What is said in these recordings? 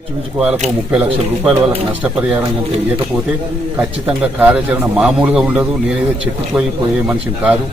ఇంచుమించుకు వాళ్ళకు ముప్పై లక్షల రూపాయలు వాళ్ళకి నష్టపరిహారం కనుక ఇవ్వకపోతే ఖచ్చితంగా కార్యాచరణ మామూలుగా ఉండదు. నేనేదో చెట్టుపోయి పోయే మనిషిని కాదు.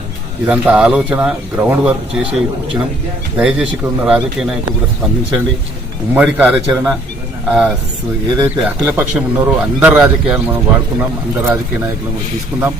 ఇదంతా ఆలోచన గ్రౌండ్ వర్క్ చేసే వచ్చినాం దయచేసి ఇక్కడ ఉన్న రాజకీయ నాయకులు కూడా స్పందించండి. ఉమ్మడి కార్యాచరణ ఏదైతే అఖిలపక్షం ఉన్నారో అందరు రాజకీయాలు మనం వాడుకున్నాం అందరు రాజకీయ నాయకులను తీసుకుందాం.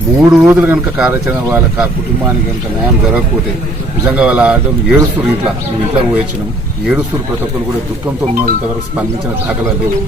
మూడు రోజులు కనుక కార్యాచరణ వాళ్ళకి ఆ కుటుంబానికి కనుక న్యాయం జరగకపోతే నిజంగా వాళ్ళ ఆడడం ఏడుస్తురు ఇంట్లో. మేము ఇంట్లో పోయించినాం ఏడుస్తురు ప్రతి ఒక్కరు కూడా దుఃఖంతో ఉన్నారు ఇంతవరకు స్పందించిన దాఖలా లేవు.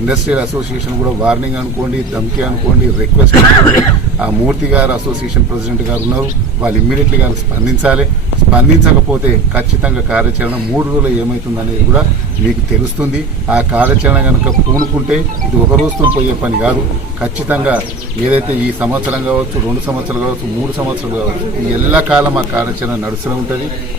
ఇండస్ట్రియల్ అసోసియేషన్ కూడా వార్నింగ్ అనుకోండి ధమ్కి అనుకోండి రిక్వెస్ట్ అనుకోండి. ఆ మూర్తి గారు అసోసియేషన్ ప్రెసిడెంట్ గారు ఉన్నారు. వాళ్ళు ఇమ్మీడియట్లీ గారు స్పందించాలి. స్పందించకపోతే ఖచ్చితంగా కార్యాచరణ మూడు రోజులు ఏమవుతుందనేది కూడా మీకు తెలుస్తుంది. ఆ కార్యాచరణ కనుక పూనుకుంటే ఇది ఒక రోజుతో పోయే పని కాదు. ఖచ్చితంగా ఏదైతే ఈ సంవత్సరం కావచ్చు రెండు సంవత్సరాలు కావచ్చు మూడు సంవత్సరాలు కావచ్చు ఈ ఎల్లకాలం ఆ కార్యాచరణ నడుస్తూనే ఉంటుంది.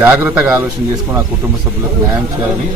జాగ్రత్తగా ఆలోచన చేసుకుని ఆ కుటుంబ సభ్యులకు న్యాయం చేయాలని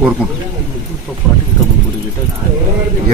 కోరుకుంటున్నాను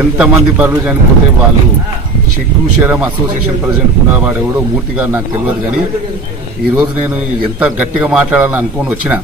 ఎంతమంది పనులు చనిపోతే వాళ్ళు చిక్కు శరం అసోసియేషన్ ప్రెసిడెంట్ కూడా వాడు ఎవడో మూర్తిగా నాకు తెలియదు కానీ ఈ రోజు నేను ఎంత గట్టిగా మాట్లాడాలని అనుకుని వచ్చినా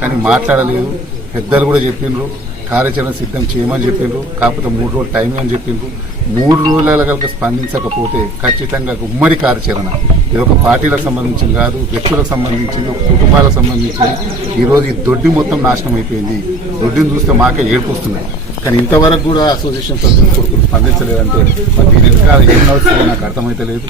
కానీ మాట్లాడలేదు. పెద్దలు కూడా చెప్పిండ్రు కార్యాచరణ సిద్ధం చేయమని చెప్పిండ్రు కాకపోతే మూడు రోజులు టైం అని చెప్పిండ్రు. మూడు రోజుల కనుక స్పందించకపోతే ఖచ్చితంగా ఉమ్మడి కార్యాచరణ. ఇది ఒక పార్టీలకు సంబంధించింది కాదు వ్యక్తులకు సంబంధించింది ఒక కుటుంబాలకు సంబంధించింది. ఈరోజు ఈ దొడ్డి మొత్తం నాశనం అయిపోయింది. దొడ్డిని చూస్తే మాకే ఏడుపుస్తున్నాయి కానీ ఇంతవరకు కూడా అసోసియేషన్ సభ్యులు కొడుకులు స్పందించలేదంటే మరి దీని వెనకాల ఏం నడుస్తుందో నాకు అర్థమైతే లేదు.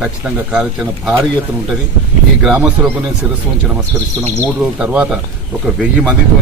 ఖచ్చితంగా కార్యాచరణ భారీ ఎత్తున ఉంటుంది. ఈ గ్రామస్తులకు నేను శిరస్సు ఉంచి నమస్కరిస్తున్న. మూడు రోజుల తర్వాత ఒక వెయ్యి మందితో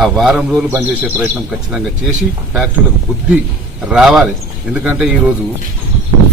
ఆ వారం రోజులు బంద్ చేసే ప్రయత్నం ఖచ్చితంగా చేసి ఫ్యాక్టరీలకు బుద్ధి రావాలి. ఎందుకంటే ఈరోజు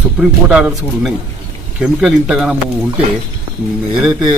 సుప్రీంకోర్టు ఆర్డర్స్ కూడా ఉన్నాయి. కెమికల్ ఇంతగానము ఉంటే ఏదైతే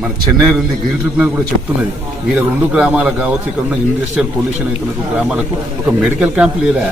మన చెన్నై ఉంది గ్రీన్ ట్రిబ్యునల్ కూడా చెప్తున్నది వీళ్ళ రెండు గ్రామాలకు కావచ్చు ఇక్కడ ఉన్న ఇండస్ట్రియల్ పొల్యూషన్ అవుతున్న గ్రామాలకు ఒక మెడికల్ క్యాంప్ లేదా?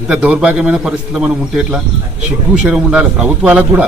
ఇంత దౌర్భాగ్యమైన పరిస్థితులు మనం ఉంటే ఎట్లా? సిగ్గు శరం ఉండాలి. ప్రభుత్వాలకు కూడా.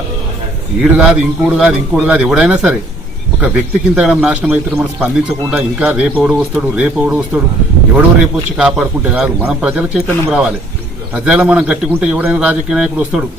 ఈడు కాదు ఇంకోడు కాదు ఇంకోడు కాదు ఎవడైనా సరే. ఒక వ్యక్తికి ఇంతగానం నాశనం అయితే మనం స్పందించకుండా ఇంకా రేపు ఎవడు వస్తాడు రేపు ఎవడు వస్తాడు ఎవడో రేపు వచ్చి కాపాడుకుంటే కాదు. మనం ప్రజల చైతన్యం రావాలి. ప్రజల మనం కట్టుకుంటే ఎవడైనా రాజకీయ నాయకుడు వస్తాడు.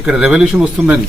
ఇక్కడ రెవల్యూషన్ వస్తుందని.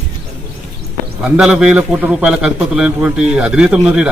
వందల వేల కోట్ల రూపాయలకు అధిపతులైనటువంటి అధినేతలు ఉన్నారు ఈడ.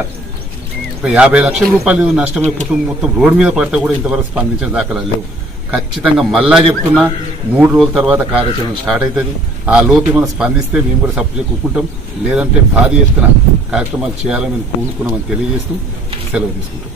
ఒక యాభై లక్షల రూపాయలు నష్టమై కుటుంబం మొత్తం రోడ్డు మీద పడితే కూడా ఇంతవరకు స్పందించిన దాఖలాలు లేవు. ఖచ్చితంగా మళ్ళా చెప్తున్నా మూడు రోజుల తర్వాత కార్యాచరణ స్టార్ట్ అవుతుంది. ఆ లోపు మనం స్పందిస్తే మేము కూడా సపోర్ట్ కూకుంటాం. లేదంటే భారీ ఎత్తున కార్యక్రమాలు చేయాలని మేము కూనుకున్నామని తెలియజేస్తూ సెలవు తీసుకుంటాం.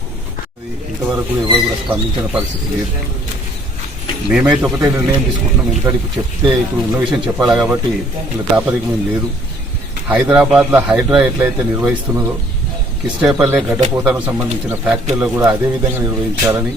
ఇంతవరకు ఎవరు కూడా స్పందించిన పరిస్థితి లేదు. మేమైతే ఒకటే నిర్ణయం తీసుకుంటున్నాం. ఎందుకంటే ఇప్పుడు చెప్తే ఇప్పుడు ఉన్న విషయం చెప్పాలా కాబట్టి ఇలా దాపరికం లేదు. హైదరాబాద్లో హైడ్రా ఎట్లయితే నిర్వహిస్తున్నదో కిస్టేపల్లె గడ్డపోతానికి సంబంధించిన ఫ్యాక్టరీలో కూడా అదే విధంగా నిర్వహించాలని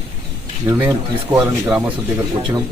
నిర్ణయం తీసుకోవాలని గ్రామస్తుల దగ్గరకు వచ్చినాం.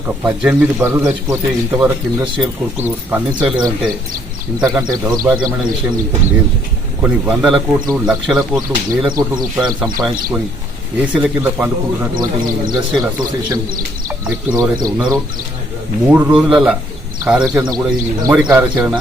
ఒక పద్దెనిమిది బరువు చచ్చిపోతే ఇంతవరకు ఇండస్ట్రియల్ కొడుకులు స్పందించలేదంటే ఇంతకంటే దౌర్భాగ్యమైన విషయం ఇంత లేదు. కొన్ని వందల కోట్లు లక్షల కోట్లు వేల కోట్ల రూపాయలు సంపాదించుకొని ఏసీల కింద పండుకుంటున్నటువంటి ఇండస్ట్రియల్ అసోసియేషన్ వ్యక్తులు ఎవరైతే ఉన్నారో మూడు రోజుల కార్యాచరణ కూడా ఈ ఉమ్మడి కార్యాచరణ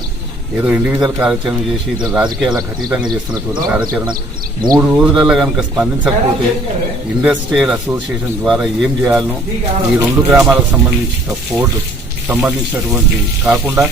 ఏదో ఇండివిజువల్ కార్యాచరణ చేసి ఇది రాజకీయాలకు అతీతంగా చేస్తున్నటువంటి కార్యాచరణ. మూడు రోజులలో కనుక స్పందించకపోతే ఇండస్ట్రియల్ అసోసియేషన్ ద్వారా ఏం చేయాలనో ఈ రెండు గ్రామాలకు సంబంధించిన పోర్టు సంబంధించినటువంటి కాకుండా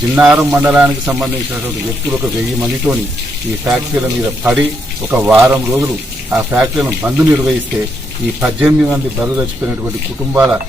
జిన్నారం మండలానికి సంబంధించినటువంటి వ్యక్తులు ఒక వెయ్యి మందితోని ఈ ఫ్యాక్టరీల మీద పడి ఒక వారం రోజులు ఆ ఫ్యాక్టరీలను బంద్ నిర్వహిస్తే ఈ పద్దెనిమిది మంది బరువు చచ్చిపోయినటువంటి కుటుంబాల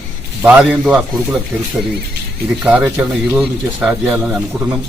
బాధ ఏందో ఆ కొడుకులకు తెలుస్తుంది. ఇది కార్యాచరణ ఈ రోజు నుంచే స్టార్ట్ చేయాలని అనుకుంటున్నాం.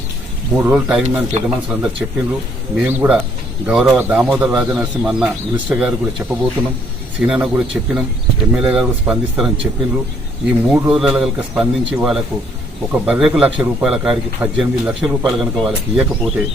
మూడు రోజులు టైం అని పెద్ద మనుషులు అందరు చెప్పిండ్రు. మేము కూడా గౌరవ దామోదర రాజనరసింహ అన్న మినిస్టర్ గారు కూడా చెప్పబోతున్నాం. సీనన్న కూడా చెప్పినాం. ఎమ్మెల్యే గారు కూడా స్పందిస్తారని చెప్పిండ్రు. ఈ మూడు రోజుల కనుక స్పందించి వాళ్ళకు ఒక బర్రెకు లక్ష రూపాయల కాడికి పద్దెనిమిది లక్షల రూపాయలు కనుక వాళ్ళకి ఇవ్వకపోతే